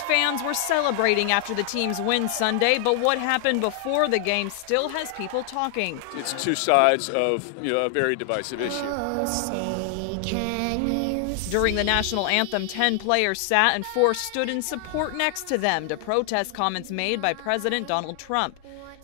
Saints fans were celebrating after the team's win Sunday, but what happened before the game still has people talking. It's two sides of you know, a very divisive issue. During the national anthem, 10 players sat and four stood in support next to them to protest comments made by President Donald Trump.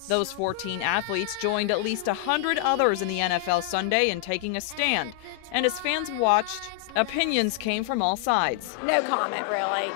Those 14 athletes joined at least 100 others in the NFL Sunday in taking a stand. And as fans watched, opinions came from all sides. No comment, really.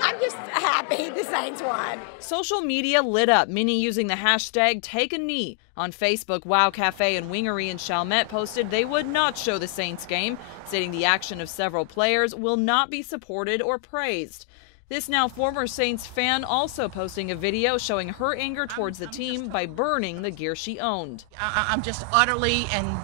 I'm just happy the Saints won. Social media lit up, many using the hashtag Take a Knee. On Facebook, Wow Cafe and Wingery in Chalmette posted they would not show the Saints game, stating the action of several players will not be supported or praised. This now former Saints fan also posting a video showing her anger towards the team by burning the gear she owned. I- am just utterly and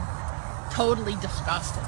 totally disgusted.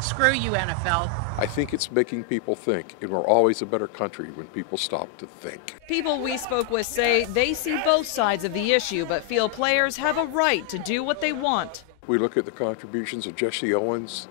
Screw you, NFL. I think it's making people think, and we're always a better country when people stop to think. People we spoke with say they see both sides of the issue, but feel players have a right to do what they want. We look at the contributions of Jesse Owens,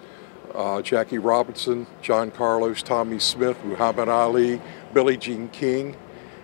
uh, Jackie Robinson, John Carlos, Tommie Smith, Muhammad Ali, Billie Jean King.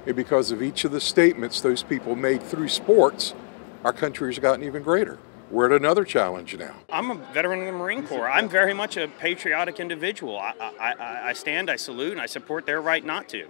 And because of each of the statements those people made through sports, our country has gotten even greater. We're at another challenge now. I'm a veteran of the Marine Corps. I'm very much a patriotic individual. I, I, I stand, I salute, and I support their right not to.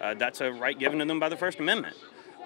Uh, that's a right given to them by the First Amendment.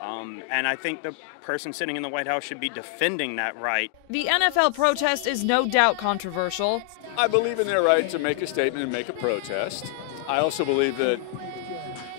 Um, and I think the person sitting in the White House should be defending that right. The NFL protest is no doubt controversial. I believe in their right to make a statement and make a protest. I also believe that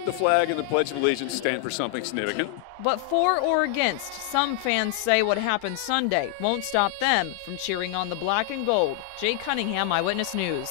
the flag and the Pledge of Allegiance stand for something significant. But for or against, some fans say what happened Sunday won't stop them from cheering on the black and gold. Jay Cunningham, Eyewitness News.